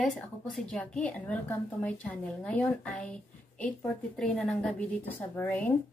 guys, ako po si Jackie and welcome to my channel. Ngayon ay 8.43 na ng gabi dito sa Bahrain,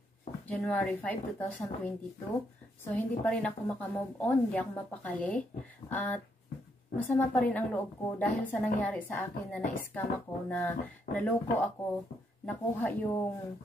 January 5, 2022. So, hindi pa rin ako makamove on, hindi ako mapakali. At masama pa rin ang loob ko dahil sa nangyari sa akin na na-scam ako, na naloko ako, nakuha yung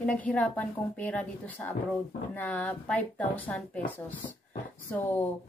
pinaghirapan kong pera dito sa abroad na 5,000 pesos. So,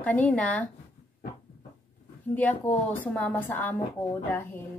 kanina, hindi ako sumama sa amo ko dahil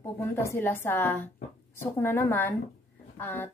pupunta sila sa sukna naman at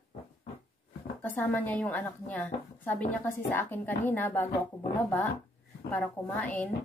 kasama niya yung anak niya. Sabi niya kasi sa akin kanina bago ako bumaba para kumain,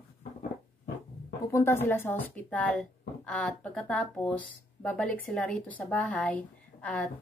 pupunta sila sa hospital at pagkatapos babalik sila rito sa bahay at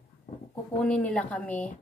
kukunin nila kami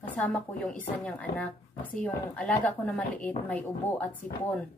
kasama ko yung isa niyang anak kasi yung alaga ko na maliit may ubo at sipon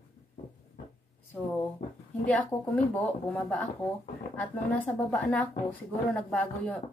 So, hindi ako kumibo, bumaba ako. At nung nasa baba na ako, siguro nagbago yung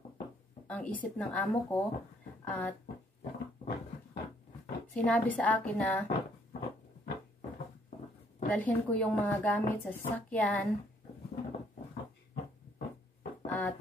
ang isip ng amo ko. At sinabi sa akin na dalhin ko yung mga gamit sa sasakyan. At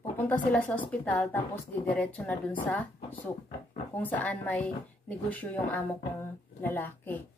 pupunta sila sa ospital tapos didiretso na dun sa souk kung saan may negosyo yung amo kong lalaki.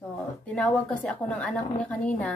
So, tinawag kasi ako ng anak niya kanina.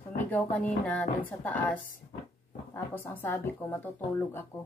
Sumigaw kanina dun sa taas. Tapos, ang sabi ko, matutulog ako.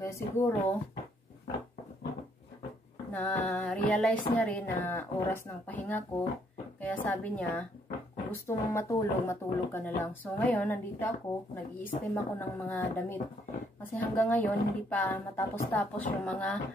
Kaya siguro, na realize niya rin na oras ng pahinga ko. Kaya sabi niya, kung gusto mong matulog, matulog ka na lang. So, ngayon, nandito ako, nag i ako ng mga damit. Kasi hanggang ngayon, hindi pa matapos-tapos yung mga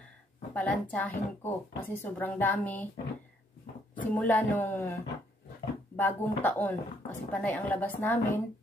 palantsahin ko. Kasi sobrang dami simula nung bagong taon. Kasi panay ang labas namin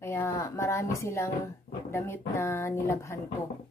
kaya marami silang damit na nilabhan ko.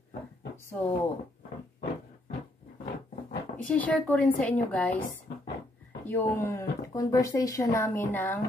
So isi-share ko rin sa inyo guys yung conversation namin ng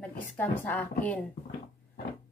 nag-scam sa akin.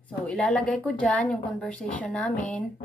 So ilalagay ko dyan yung conversation namin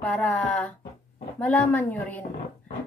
para malaman nyo rin.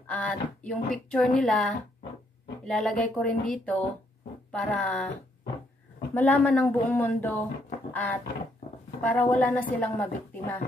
At yung picture nila ilalagay ko rin dito para malaman ng buong mundo at para wala na silang mabiktima.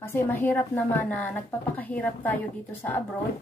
Kasi mahirap naman na nagpapakahirap tayo dito sa abroad.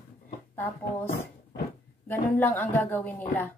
Tapos, ganun lang ang gagawin nila.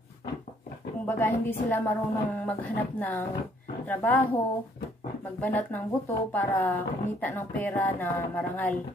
Kumbaga, hindi sila marunong maghanap ng trabaho, magbanat ng buto para kumita ng pera na marangal.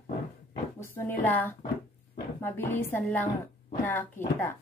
Gusto nila mabilisan lang na kita.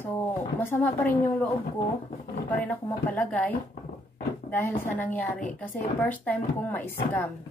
So, masama pa rin yung loob ko. Hindi pa rin ako mapalagay dahil sa nangyari. Kasi first time kong ma-scam.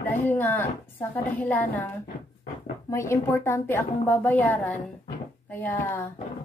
Dahil nga sa kadahilan may importante akong babayaran, kaya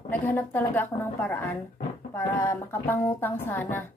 naghanap talaga ako ng paraan para makapangutang sana.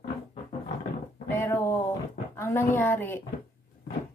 Pero ang nangyari,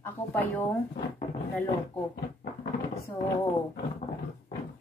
ako pa yung naloko. So,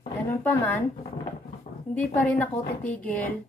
ganun pa man, hindi pa rin ako titigil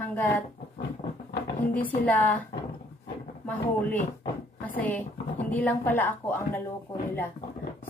hanggat hindi sila mahuli. Kasi hindi lang pala ako ang naloko nila.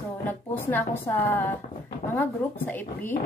So, nag-post na ako sa mga group sa FB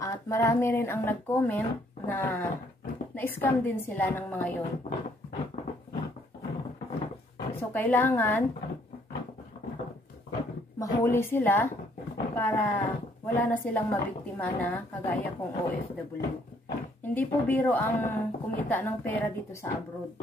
at marami rin ang nag-comment na na-scam din sila ng mga yon. So, kailangan mahuli sila para wala na silang mabiktima na kagaya kong OFW. Hindi po biro ang kumita ng pera dito sa abroad.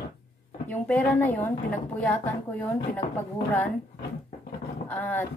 Yung pera na yon, pinagpuyatan ko yon, pinagpaguran, at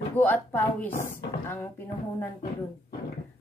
dugo at pawis ang pinuhunan ko dun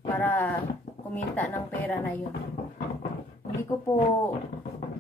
para kumita ng pera na yon. Hindi ko po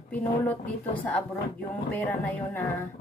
pinulot dito sa abroad yung pera na yon na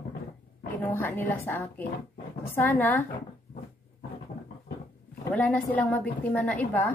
kinuha nila sa akin. Sana wala na silang mabiktima na iba,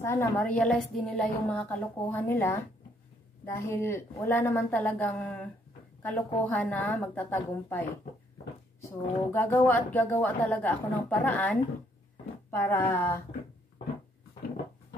sana ma-realize din nila yung mga kalokohan nila dahil wala naman talagang kalokohan na magtatagumpay. So, gagawa at gagawa talaga ako ng paraan para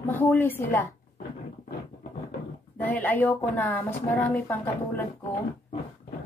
mahuli sila. Dahil ayoko na mas marami pang katulad ko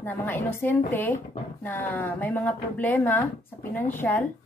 na mga inosente na may mga problema sa pinansyal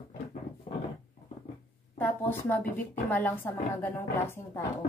Tapos, mabibiktima lang sa mga ganong klaseng tao.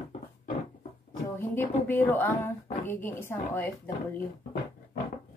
So, hindi po biro ang magiging isang OFW.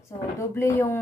So, doble yung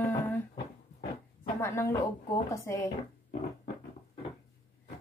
sama ng loob ko kasi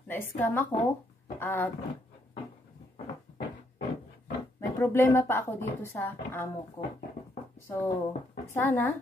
na-scam ako at may problema pa ako dito sa amo ko. So, sana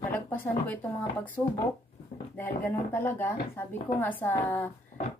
talagpasan ko itong mga pagsubok dahil ganun talaga. Sabi ko nga sa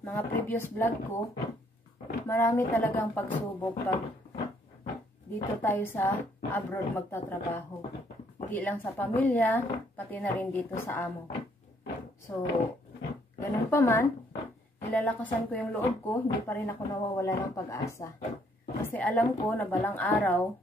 mga previous vlog ko, marami talagang pagsubok pag dito tayo sa abroad magtatrabaho. Hindi lang sa pamilya, pati na rin dito sa amo. So, ganun pa man, nilalakasan ko yung loob ko, hindi pa rin ako nawawala ng pag-asa. Kasi alam ko na balang araw,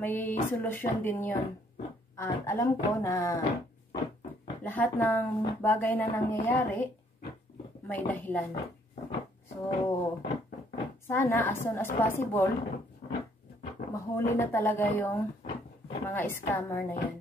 may solusyon din yun. At alam ko na lahat ng bagay na nangyayari, may dahilan. So, sana as soon as possible, mahuli na talaga yung mga scammer na yan.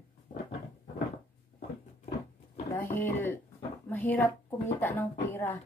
Dahil mahirap kumita ng pera.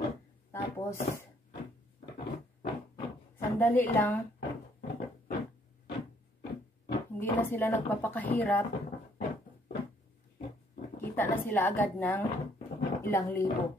Tapos, sandali lang, hindi na sila nagpapakahirap, kita na sila agad ng ilang libo.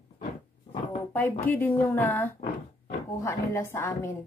So, 5K din yung nakuha nila sa amin.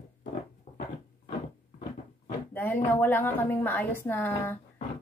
Dahil nga wala nga kaming maayos na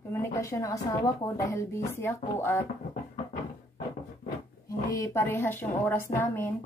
komunikasyon ng asawa ko dahil busy ako at hindi parehas yung oras namin.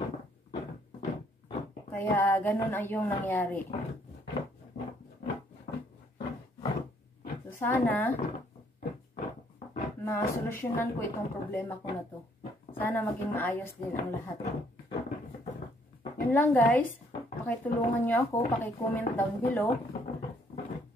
Kaya ganun ang yung nangyari. So sana masolusyonan ko itong problema ko na to. Sana maging maayos din ang lahat. Yun lang guys. Pakitulungan nyo ako. Pakicomment down below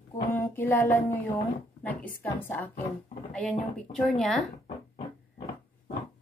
kung kilala nyo yung nag-scam sa akin. Ayan yung picture niya.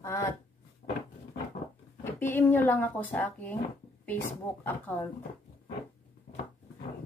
At i-PM nyo lang ako sa aking Facebook account.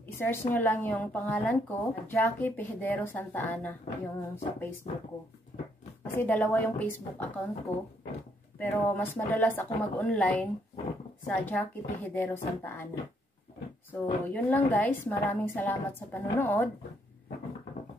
I-search nyo lang yung pangalan ko, Jackie Pejidero Santa Ana, yung sa Facebook ko. Kasi dalawa yung Facebook account ko. Pero mas madalas ako mag-online sa Jackie Pejidero Santa Ana. So, yun lang guys. Maraming salamat sa panonood.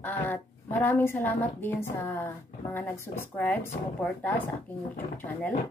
At maraming salamat din sa mga nag-subscribe, sumuporta sa aking YouTube channel.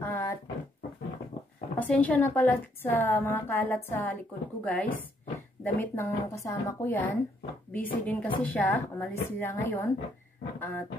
At pasensya na pala sa mga kalat sa likod ko guys. Damit ng kasama ko yan. Busy din kasi siya. Umalis sila ngayon. At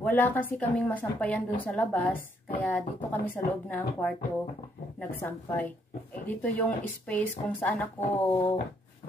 wala kasi kaming masampayan dun sa labas, kaya dito kami sa loob ng kwarto nagsampay. Eh, dito yung space kung saan ako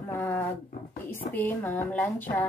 mag-i-stay, mga mlansya.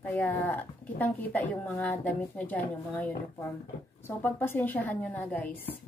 Kaya kitang-kita yung mga damit nyo dyan, yung mga uniform. So pagpasensyahan nyo na guys.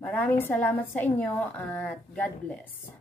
Maraming salamat sa inyo at God bless.